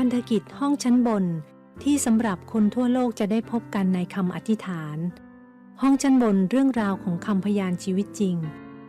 พันธกิจห้องชั้นบนที่สำหรับคนทั่วโลกจะได้พบกันในคำอธิษฐาน ห้องชั้นบนเรื่องราวของคำพยานชีวิตจริง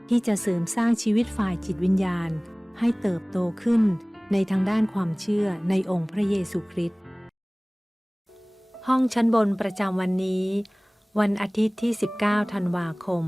ที่จะเสริมสร้างชีวิตฝ่ายจิตวิญญาณ ให้เติบโตขึ้นในทางด้านความเชื่อในองค์พระเยซูคริสต์ห้องชั้นบนประจำวันนี้ วันอาทิตย์ที่ 19 ธันวาคม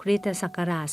คริสตศักราช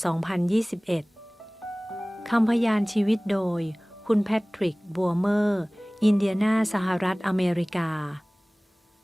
2021 คำพยานชีวิตโดย คุณแพทริก บัวเมอร์ อินเดียนาสหรัฐอเมริกา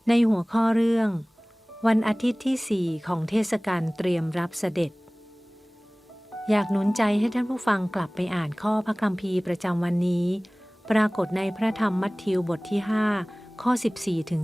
ในหัวข้อเรื่อง วันอาทิตย์ที่ 4 ของเทศกาลเตรียมรับเสด็จ อยากหนุนใจให้ท่านผู้ฟังกลับไปอ่านข้อพระคัมภีร์ประจำวันนี้ ปรากฏในพระธรรมมัทธิวบทที่ 5 ข้อ 14ถึง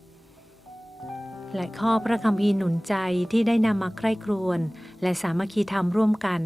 16 และข้อพระคัมภีร์หนุนใจที่ได้นำมาใคร่ครวญและสามัคคีธรรมร่วมกัน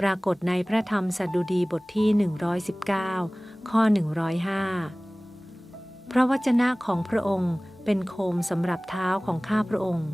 ปรากฏในพระธรรมสดุดีบทที่ 119 ข้อ 105 พระวจนะของพระองค์เป็นโคมสำหรับเท้าของข้าพระองค์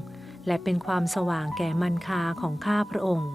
และเป็นความสว่างแก่มันคาของข้าพระองค์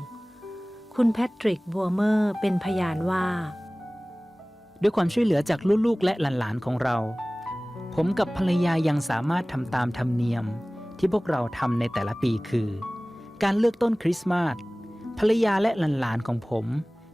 คุณแพทริกบัวเมอร์เป็นพยานว่า ด้วยความช่วยเหลือจากลูกๆและหลานๆของเรา ผมกับภรรยายังสามารถทำตามธรรมเนียมที่พวกเราทำในแต่ละปีคือ การเลือกต้นคริสต์มาสภรรยาและหลานๆของผม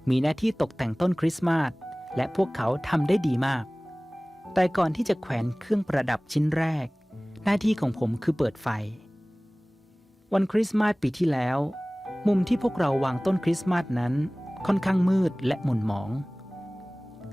มีหน้าที่ตกแต่งต้นคริสต์มาส และพวกเขาทำได้ดีมาก แต่ก่อนที่จะแขวนเครื่องประดับชิ้นแรก หน้าที่ของผมคือเปิดไฟ วันคริสต์มาสปีที่แล้ว มุมที่พวกเราวางต้นคริสต์มาสนั้น ค่อนข้างมืดและหม่นหมอง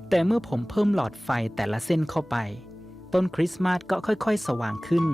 แต่เมื่อผมเพิ่มหลอดไฟแต่ละเส้นเข้าไป ต้นคริสต์มาสก็ค่อยๆ สว่างขึ้น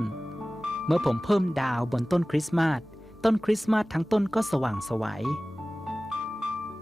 เมื่อผมเพิ่มดาวบนต้นคริสต์มาสต้นคริสต์มาสทั้งต้นก็สว่างสวัย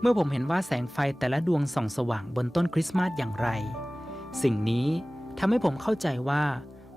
มื่อผมเห็นว่าแสงไฟแต่ละดวงส่องสว่างบนต้นคริสต์มาสอย่างไร สิ่งนี้ทำให้ผมเข้าใจว่า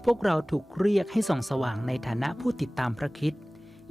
พวกเราถูกเรียกให้ส่องสว่างในฐานะผู้ติดตามพระคิด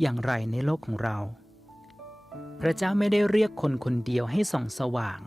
อย่างไรในโลกของเรา พระเจ้าไม่ได้เรียกคนคนเดียวให้ส่องสว่าง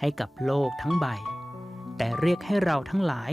ให้กับโลกทั้งใบ แต่เรียกให้เราทั้งหลาย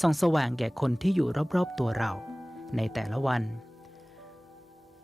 ส่องสว่างแก่คนที่อยู่รอบๆตัวเรา ในแต่ละวัน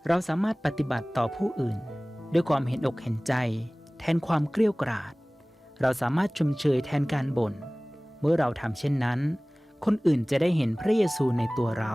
เราสามารถปฏิบัติต่อผู้อื่น ด้วยความเห็นอกเห็นใจ แทนความเกลี้ยกราด เราสามารถชมเชยแทนการบ่น เมื่อเราทำเช่นนั้น คนอื่นจะได้เห็นพระเยซูในตัวเรา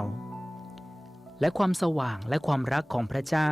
และความสว่างและความรักของพระเจ้า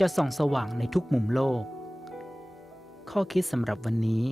จะส่องสว่างในทุกมุมโลก ข้อคิดสำหรับวันนี้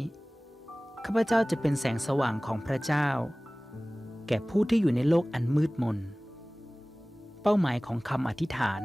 ข้าพเจ้าจะเป็นแสงสว่างของพระเจ้า แก่ผู้ที่อยู่ในโลกอันมืดมน เป้าหมายของคำอธิษฐาน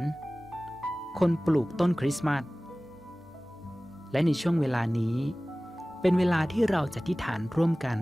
คนปลูกต้นคริสต์มาส และในช่วงเวลานี้ เป็นเวลาที่เราจะอธิฐานร่วมกัน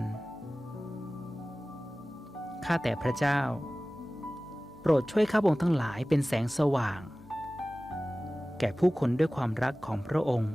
ข้าแต่พระเจ้า โปรดช่วยข้าพงทั้งหลายเป็นแสงสว่าง แก่ผู้คนด้วยความรักของพระองค์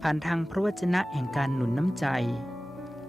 ผ่านทางพระวจนะแห่งการหนุนน้ำใจ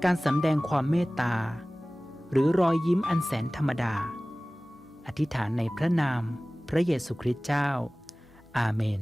การสำแดงความเมตตา หรือรอยยิ้มอันแสนธรรมดา อธิษฐานในพระนามพระเยซูคริสต์เจ้า อาเมน